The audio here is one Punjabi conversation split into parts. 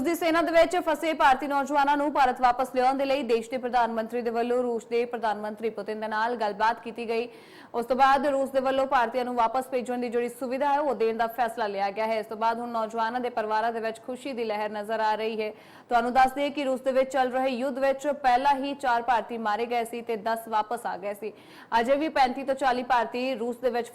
ਰੂਸ ਦੀ ਸੈਨਾ ਦੇ ਵਿੱਚ ਫਸੇ ਭਾਰਤੀ ਨੌਜਵਾਨਾਂ ਨੂੰ ਭਾਰਤ ਵਾਪਸ ਲਿਆਉਣ ਦੇ ਲਈ ਦੇਸ਼ ਦੇ ਪ੍ਰਧਾਨ ਮੰਤਰੀ ਦੇ ਵੱਲੋਂ ਰੂਸ ਦੇ ਪ੍ਰਧਾਨ ਮੰਤਰੀ ਪੁਤਿਨ ਦੇ ਨਾਲ ਗੱਲਬਾਤ ਕੀਤੀ ਗਈ। ਉਸ ਤੋਂ ਬਾਅਦ ਰੂਸ ਦੇ ਵੱਲੋਂ ਭਾਰਤੀਆਂ ਨੂੰ ਵਾਪਸ ਭੇਜਣ ਦੀ ਜਿਹੜੀ ਸੁਵਿਧਾ ਹੈ, ਉਹ ਦੇਣ ਦਾ ਫੈਸਲਾ ਲਿਆ ਗਿਆ ਹੈ। ਇਸ ਤੋਂ ਬਾਅਦ ਹੁਣ ਨੌਜਵਾਨਾਂ ਦੇ ਪਰਿਵਾਰਾਂ ਦੇ ਵਿੱਚ ਖੁਸ਼ੀ ਦੀ ਲਹਿਰ ਨਜ਼ਰ ਆ ਰਹੀ ਹੈ। ਤੁਹਾਨੂੰ ਦੱਸ ਦਈਏ ਕਿ ਰੂਸ ਦੇ ਵਿੱਚ ਚੱਲ ਰਹੇ ਯੁੱਧ ਵਿੱਚ ਪਹਿਲਾਂ ਹੀ 4 ਭਾਰਤੀ ਮਾਰੇ ਗਏ ਸੀ ਤੇ 10 ਵਾਪਸ ਆ ਗਏ ਸੀ। ਅਜੇ ਵੀ 35 ਤੋਂ 40 ਭਾਰਤੀ ਰੂਸ ਦੇ ਵਿੱਚ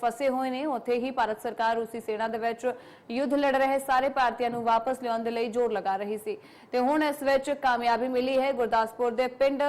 ਫਸੇ ਹੋਏ ਨੇ। ਉੱਥੇ ਹੀ ਭਾਰਤ ਸਰਕਾਰ ਰੂਸੀ ਸੈਨਾ ਦੇ ਵਿੱਚ ਯੁੱਧ ਲੜ ਰਹੇ ਸਾਰੇ ਭਾਰਤੀਆਂ ਨੂੰ ਵਾਪਸ ਲਿਆਉਣ ਦੇ ਲਈ ਜ਼ੋਰ ਲਗਾ ਰਹੀ ਸੀ। ਤੇ ਹੁਣ ਇਸ ਵਿੱਚ ਕਾਮਯਾਬੀ ਮਿਲੀ ਹੈ। ਗੁਰਦਾਸਪੁਰ ਦੇ ਪਿੰਡ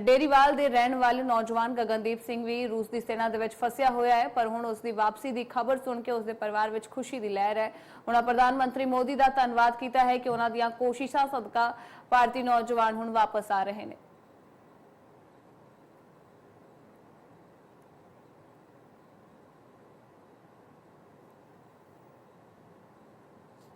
ਡੇਰੀਵਾਲ ਦੇ ਰਹਿਣ ਵਾਲੇ ਨੌਜਵਾਨ ਗਗਨਦੀਪ ਸਿੰਘ ਵੀ ਰੂਸ ਦੀ ਸੈਨਾ ਦੇ ਵਿੱਚ ਫਸਿਆ ਹੋਇਆ ਹੈ। ਪਰ ਹੁਣ ਉਸ ਦੀ ਵਾਪਸੀ ਦੀ ਖਬਰ ਸੁਣ ਕੇ ਉਸ ਦੇ ਪਰਿਵਾਰ ਵਿੱਚ ਖੁਸ਼ੀ ਦੀ ਲਹਿਰ ਹੈ। ਉਹਨਾਂ ਪ੍ਰਧਾਨ ਮੰਤਰੀ ਮੋਦੀ ਦਾ ਧੰਨਵਾਦ ਕੀਤਾ ਹੈ ਕਿ ਉਹਨਾਂ ਦੀਆਂ ਕੋਸ਼ਿਸ਼ਾਂ ਸਦਕਾ ਭਾਰਤੀ ਨੌਜਵਾਨ ਹੁਣ ਵਾਪਸ ਆ ਰਹੇ ਨੇ।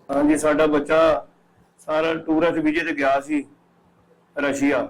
ਹਾਂਜੀ, ਸਾਡਾ ਬੱਚਾ ਸਾਰਾ ਟੂਰਿਸਟ ਵੀਜ਼ੇ ਤੇ ਗਿਆ ਸੀ ਰਸ਼ੀਆ।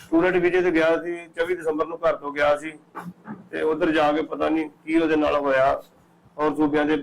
ਟੂਰਿਸਟ ਵੀਜ਼ੇ ਤੇ ਗਿਆ ਸੀ 24 ਦਸੰਬਰ ਨੂੰ ਘਰ ਤੋਂ ਗਿਆ ਸੀ ਤੇ ਉਧਰ ਜਾ ਕੇ ਪਤਾ ਨਹੀਂ ਕੀ ਉਹਦੇ ਨਾਲ ਹੋਇਆ। ਹੋਰ ਸੂਬਿਆਂ ਦੇ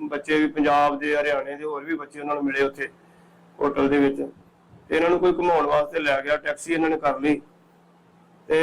ਬੱਚੇ ਵੀ ਪੰਜਾਬ ਦੇ, ਹਰਿਆਣੇ ਦੇ, ਹੋਰ ਵੀ ਬੱਚੇ ਉਹਨਾਂ ਨੂੰ ਮਿਲੇ ਉੱਥੇ ਹੋਟਲ ਦੇ ਵਿੱਚ। ਇਹਨਾਂ ਨੂੰ ਕੋਈ ਘੁਮਾਉਣ ਵਾਸਤੇ ਲੈ ਗਿਆ, ਟੈਕਸੀ ਇਹਨਾਂ ਨੇ ਕਰ ਲਈ। ਤੇ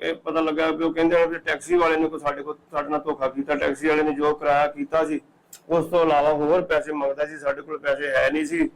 ਇਹ ਪਤਾ ਲੱਗਾ ਵੀ ਉਹ ਕਹਿੰਦੇ ਆ ਟੈਕਸੀ ਵਾਲੇ ਨੇ ਕੋਈ ਸਾਡੇ ਕੋਲ, ਸਾਡੇ ਨਾਲ ਧੋਖਾ ਕੀਤਾ। ਟੈਕਸੀ ਵਾਲੇ ਨੇ ਜੋ ਕਿਰਾਇਆ ਕੀਤਾ ਸੀ, ਉਸ ਤੋਂ ਇਲਾਵਾ ਹੋਰ ਪੈਸੇ ਮੰਗਦਾ ਸੀ, ਸਾਡੇ ਕੋਲ ਪੈਸੇ ਹੈ ਨਹੀਂ ਸੀ।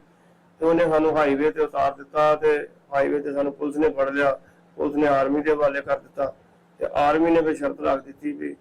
ਤੇ ਉਹਨੇ ਸਾਨੂੰ ਹਾਈਵੇ ਤੇ ਉਤਾਰ ਦਿੱਤਾ ਤੇ ਹਾਈਵੇ ਤੇ ਸਾਨੂੰ ਪੁਲਿਸ ਨੇ ਫੜ ਲਿਆ, ਪੁਲਿਸ ਨੇ ਆਰਮੀ ਦੇ ਹਵਾਲੇ ਕਰ ਦਿੱਤਾ ਤੇ ਆਰਮੀ ਨੇ ਵੀ ਸ਼ਰਤ ਰੱਖ ਦਿੱਤੀ ਵੀ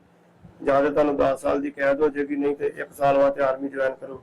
ਜਾਂ ਤਾਂ ਤੁਹਾਨੂੰ 10 ਸਾਲ ਦੀ ਕੈਦ ਹੋ ਜਾਏਗੀ, ਨਹੀਂ ਤੇ 1 ਸਾਲ ਵਾਸਤੇ ਆਰਮੀ ਜੁਆਇਨ ਕਰੋ।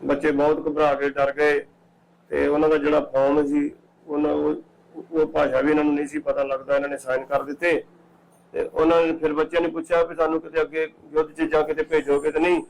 ਬੱਚੇ ਬਹੁਤ ਘਬਰਾ ਕੇ ਡਰ ਗਏ ਤੇ ਉਹਨਾਂ ਦਾ ਜਿਹੜਾ ਫਾਰਮ ਸੀ, ਉਹਨਾਂ ਉਹ ਭਾਸ਼ਾ ਵੀ ਇਹਨਾਂ ਨੂੰ ਨਹੀਂ ਸੀ ਪਤਾ ਲੱਗਦਾ, ਇਹਨਾਂ ਨੇ ਸਾਈਨ ਕਰ ਦਿੱਤੇ ਤੇ ਉਹਨਾਂ ਨੇ ਫਿਰ ਬੱਚਿਆਂ ਨੇ ਪੁੱਛਿਆ ਵੀ ਸਾਨੂੰ ਕਿਤੇ ਅੱਗੇ ਯੁੱਧ 'ਚ ਜਾਂ ਕਿਤੇ ਭੇਜੋਗੇ ਤੇ ਨਹੀਂ।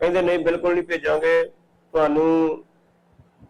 ਕਹਿੰਦੇ, ਨਹੀਂ, ਬਿਲਕੁਲ ਨਹੀਂ ਭੇਜਾਂਗੇ। ਤੁਹਾਨੂੰ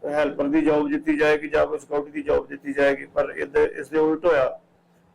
ਹੈਲਪਰ ਦੀ ਜੌਬ ਦਿੱਤੀ ਜਾਏਗੀ ਜਾਂ ਕੋਈ ਸਿਕਿਉਰਿਟੀ ਦੀ ਜੌਬ ਦਿੱਤੀ ਜਾਏਗੀ, ਪਰ ਇਸ ਦੇ ਉਲਟ ਹੋਇਆ।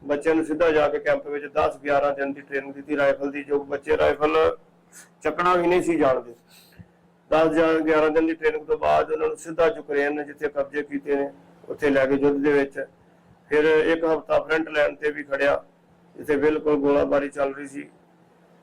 ਬੱਚਿਆਂ ਨੂੰ ਸਿੱਧਾ ਜਾ ਕੇ ਕੈਂਪ ਵਿੱਚ 10 11 ਦਿਨ ਦੀ ਟ੍ਰੇਨਿੰਗ ਦਿੱਤੀ ਰਾਈਫਲ ਦੀ, ਜੋ ਬੱਚੇ ਰਾਈਫਲ ਚੱਕਣਾ ਵੀ ਨਹੀਂ ਸੀ ਜਾਣਦੇ। 10 ਜਾਂ 11 ਦਿਨ ਦੀ ਟ੍ਰੇਨਿੰਗ ਤੋਂ ਬਾਅਦ ਉਹਨਾਂ ਨੂੰ ਸਿੱਧਾ ਯੂਕਰੇਨ ਨੇ ਜਿੱਥੇ ਕਬਜ਼ੇ ਕੀਤੇ ਨੇ, ਉੱਥੇ ਲੈ ਕੇ ਯੁੱਧ ਦੇ ਵਿੱਚ। ਫਿਰ ਇੱਕ ਹਫਤਾ ਫਰੰਟ ਲਾਈਨ ਤੇ ਵੀ ਖੜਿਆ, ਜਿੱਥੇ ਬਿਲਕੁਲ ਗੋਲਾਬਾਰੀ ਚੱਲ ਰਹੀ ਸੀ।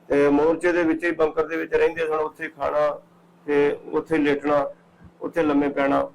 ਤੇ ਮੋਰਚੇ ਦੇ ਵਿੱਚ ਹੀ ਬੰਕਰ ਦੇ ਵਿੱਚ ਰਹਿੰਦੇ ਸਨ, ਉੱਥੇ ਖਾਣਾ ਤੇ ਉੱਥੇ ਲੇਟਣਾ, ਉੱਥੇ ਲੰਮੇ ਪੈਣਾ।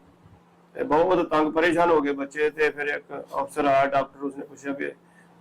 ਤੇ ਬਹੁਤ ਤੰਗ ਪਰੇਸ਼ਾਨ ਹੋ ਗਏ ਬੱਚੇ ਤੇ ਫਿਰ ਇੱਕ ਅਫਸਰ ਆਇਆ, ਡਾਕਟਰ ਉਸਨੇ ਪੁੱਛਿਆ ਵੀ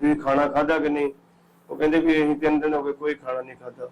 ਵੀ ਖਾਣਾ ਖਾਦਾ ਕਿ ਨਹੀਂ? ਉਹ ਕਹਿੰਦੇ ਵੀ ਅਸੀਂ ਤਿੰਨ ਦਿਨ ਹੋ ਗਏ ਕੋਈ ਖਾਣਾ ਨਹੀਂ ਖਾਦਾ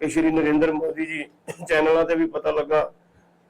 ਕਿ ਸ਼੍ਰੀ ਨਰਿੰਦਰ ਮੋਦੀ ਜੀ ਚੈਨਲਾਂ ਤੇ ਵੀ ਪਤਾ ਲੱਗਾ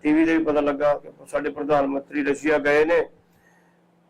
ਟੀਵੀ ਤੇ ਵੀ ਪਤਾ ਲੱਗਾ ਕਿ ਸਾਡੇ ਪ੍ਰਧਾਨ ਮੰਤਰੀ ਰਸ਼ੀਆ ਗਏ ਨੇ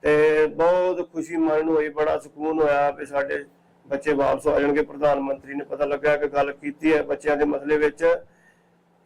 ਤੇ ਬਹੁਤ ਖੁਸ਼ੀ ਮਨ ਨੂੰ ਹੋਈ, ਬੜਾ ਸਕੂਨ ਹੋਇਆ ਵੀ ਸਾਡੇ ਬੱਚੇ ਵਾਪਸ ਆ ਜਾਣਗੇ। ਪ੍ਰਧਾਨ ਮੰਤਰੀ ਨੇ ਪਤਾ ਲੱਗਾ ਕਿ ਗੱਲ ਕੀਤੀ ਹੈ ਬੱਚਿਆਂ ਦੇ ਮਸਲੇ ਵਿੱਚ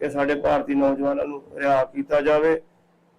ਕਿ ਸਾਡੇ ਭਾਰਤੀ ਨੌਜਵਾਨਾਂ ਨੂੰ ਰਿਹਾ ਕੀਤਾ ਜਾਵੇ।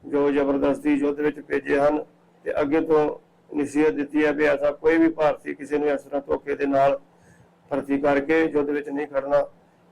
ਜੋ ਜ਼ਬਰਦਸਤੀ ਯੁੱਧ ਵਿੱਚ ਭੇਜੇ ਹਨ ਤੇ ਅੱਗੇ ਤੋਂ ਨਸੀਹਤ ਦਿੱਤੀ ਹੈ ਵੀ ਐਸਾ ਕੋਈ ਵੀ ਭਾਰਤੀ ਕਿਸੇ ਨੂੰ ਇਸ ਤਰ੍ਹਾਂ ਧੋਖੇ ਦੇ ਨਾਲ ਭਰਤੀ ਕਰਕੇ ਯੁੱਧ ਵਿੱਚ ਨਹੀਂ ਖੜਨਾ।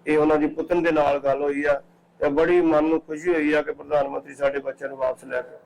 ਇਹ ਉਹਨਾਂ ਦੀ ਪੁੱਤਨ ਦੇ ਨਾਲ ਗੱਲ ਹੋਈ ਆ ਤੇ ਬੜੀ ਮਨ ਨੂੰ ਖੁਸ਼ੀ ਹੋਈ ਆ ਕਿ ਪ੍ਰਧਾਨ ਮੰਤਰੀ ਸਾਡੇ ਬੱਚਿਆਂ ਨੂੰ ਵਾਪਸ ਲੈ ਕੇ